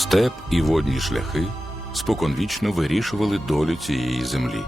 Степ і водні шляхи споконвічно вирішували долю цієї землі.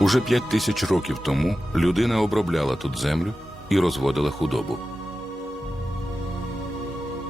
Уже п'ять тисяч років тому людина обробляла тут землю і розводила худобу.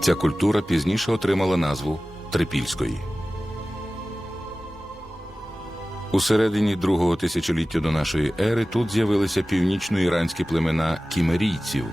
Ця культура пізніше отримала назву Трипільської. У середині другого тисячоліття до нашої ери тут з'явилися північно-іранські племена кімерійців.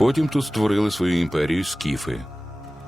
Потім тут створили свою імперію скіфи.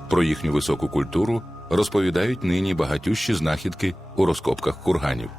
Про їхню високу культуру розповідають нині багатющі знахідки у розкопках курганів.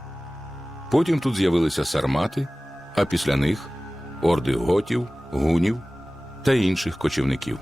Потім тут з'явилися сармати, а після них орди готів, гунів та інших кочівників.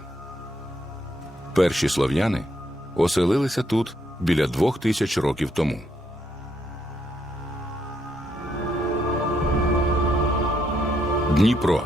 Перші слов'яни оселилися тут біля двох тисяч років тому. Дніпро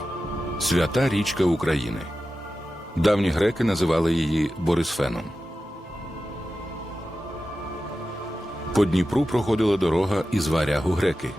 свята річка України. Давні греки називали її Борисфеном. По Дніпру проходила дорога із варягу греки,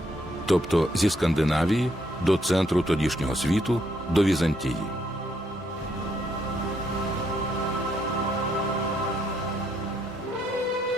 тобто зі Скандинавії до центру тодішнього світу до Візантії.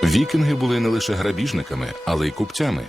Вікінги були не лише грабіжниками, але й купцями.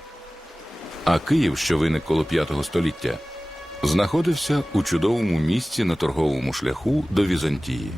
А Київ, що виник коло V століття, знаходився у чудовому місці на торговому шляху до Візантії.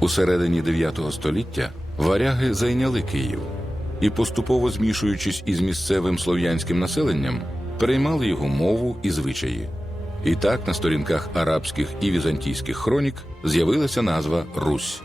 У середині 9 століття варяги зайняли Київ і, поступово змішуючись із місцевим слов'янським населенням, переймали його мову і звичаї. І так на сторінках арабських і візантійських хронік з'явилася назва Русь.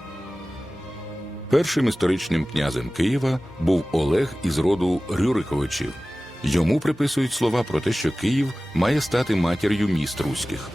Першим історичним князем Києва був Олег із роду Рюриковичів. Йому приписують слова про те, що Київ має стати матір'ю міст руських.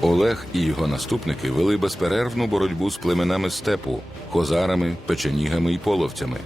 Олег і його наступники вели безперервну боротьбу з племенами степу, козарами, печенігами і половцями.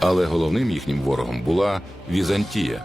Але головним їхнім ворогом була Візантія,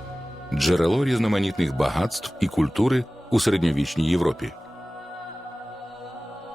джерело різноманітних багатств і культури у середньовічній Європі.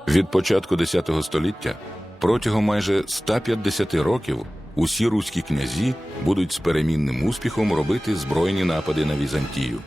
Від початку X століття протягом майже 150 років усі руські князі будуть з перемінним успіхом робити збройні напади на Візантію.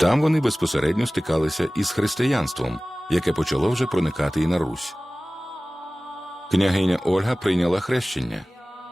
Там вони безпосередньо стикалися із християнством, яке почало вже проникати і на Русь. Княгиня Ольга прийняла хрещення,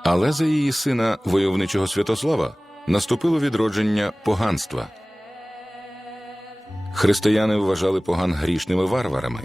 але за її сина войовничого Святослава наступило відродження поганства. Християни вважали поган грішними варварами.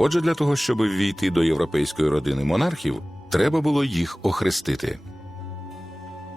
Отже, для того, щоб ввійти до європейської родини монархів, треба було їх охрестити.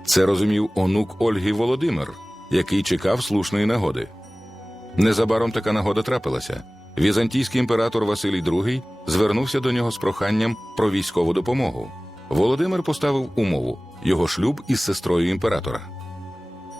Це розумів онук Ольги Володимир, який чекав слушної нагоди. Незабаром така нагода трапилася. Візантійський імператор Василій II звернувся до нього з проханням про військову допомогу. Володимир поставив умову його шлюб із сестрою імператора.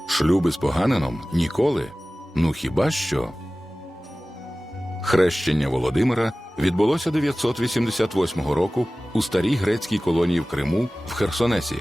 Шлюби з поганином ніколи. Ну хіба що? Хрещення Володимира відбулося 988 року у старій грецькій колонії в Криму в Херсонесі.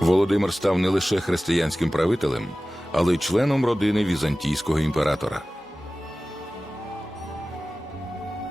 Володимир став не лише християнським правителем, але й членом родини візантійського імператора.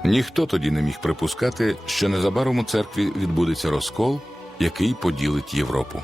Ніхто тоді не міг припускати, що незабаром у церкві відбудеться розкол, який поділить Європу.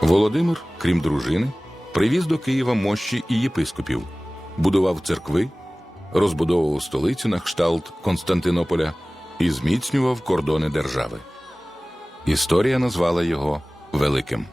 Володимир, крім дружини, привіз до Києва мощі і єпископів, будував церкви, розбудовував столицю на кшталт Константинополя і зміцнював кордони держави. Історія назвала його Великим.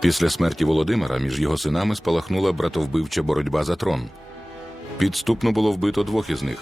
Після смерті Володимира між його синами спалахнула братовбивча боротьба за трон. Підступно було вбито двох із них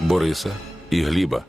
Бориса і Гліба,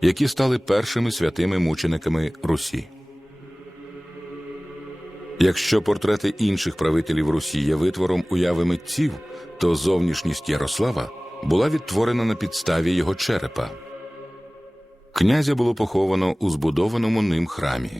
які стали першими святими мучениками Русі. Якщо портрети інших правителів Русі є витвором уяви митців, то зовнішність Ярослава була відтворена на підставі його черепа. Князя було поховано у збудованому ним храмі.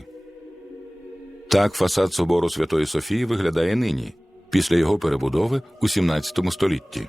Так фасад собору Святої Софії виглядає нині, після його перебудови у 17 столітті.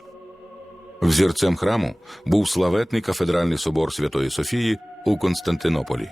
Взірцем храму був славетний кафедральний собор Святої Софії у Константинополі.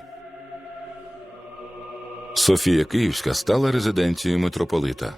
Софія Київська стала резиденцією митрополита.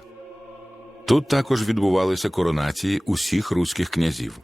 Тут також відбувалися коронації усіх руських князів.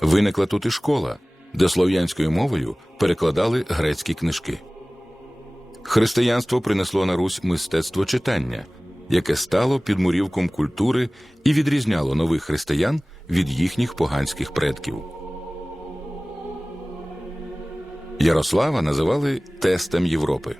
Виникла тут і школа, де слов'янською мовою перекладали грецькі книжки. Християнство принесло на Русь мистецтво читання, яке стало підмурівком культури і відрізняло нових християн від їхніх поганських предків. Ярослава називали тестем Європи.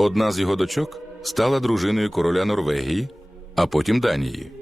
Одна з його дочок стала дружиною короля Норвегії, а потім Данії,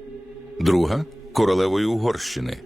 друга королевою Угорщини,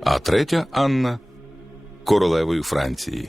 а третя Анна королевою Франції.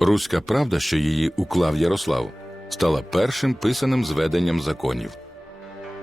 Руська правда, що її уклав Ярослав, стала першим писаним зведенням законів.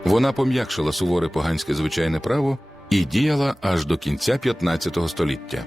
Вона пом'якшила суворе поганське звичайне право і діяла аж до кінця 15 століття.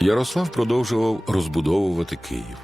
Ярослав продовжував розбудовувати Київ.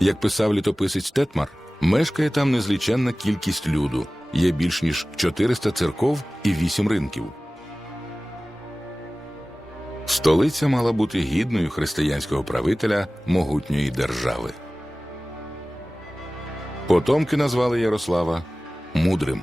Як писав літописець Тетмар, мешкає там незліченна кількість люду, є більш ніж 400 церков і 8 ринків. Столиця мала бути гідною християнського правителя могутньої держави. Потомки назвали Ярослава мудрим.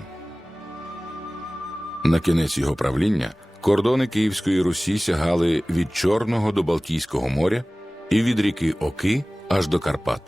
На кінець його правління кордони Київської Русі сягали від Чорного до Балтійського моря і від ріки Оки аж до Карпат.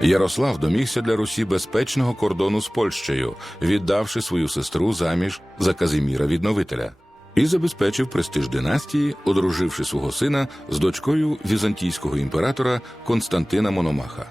Ярослав домігся для Русі безпечного кордону з Польщею, віддавши свою сестру заміж за Казиміра Відновителя, і забезпечив престиж династії, одруживши свого сина з дочкою візантійського імператора Константина Мономаха.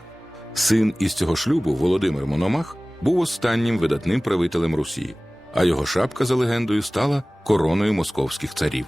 Син із цього шлюбу Володимир Мономах був останнім видатним правителем Русі, а його шапка за легендою стала короною московських царів.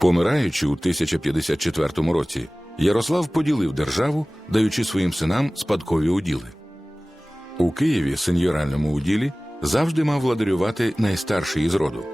Помираючи у 1054 році, Ярослав поділив державу, даючи своїм синам спадкові уділи. У Києві сеньоральному уділі завжди мав владарювати найстарший із роду.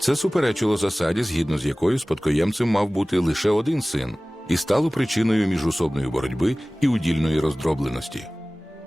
Це суперечило засаді, згідно з якою спадкоємцем мав бути лише один син, і стало причиною міжусобної боротьби і удільної роздробленості.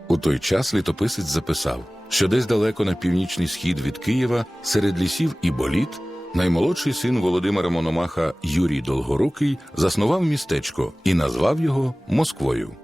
У той час літописець записав, що десь далеко на північний схід від Києва, серед лісів і боліт, наймолодший син Володимира Мономаха Юрій Долгорукий заснував містечко і назвав його Москвою.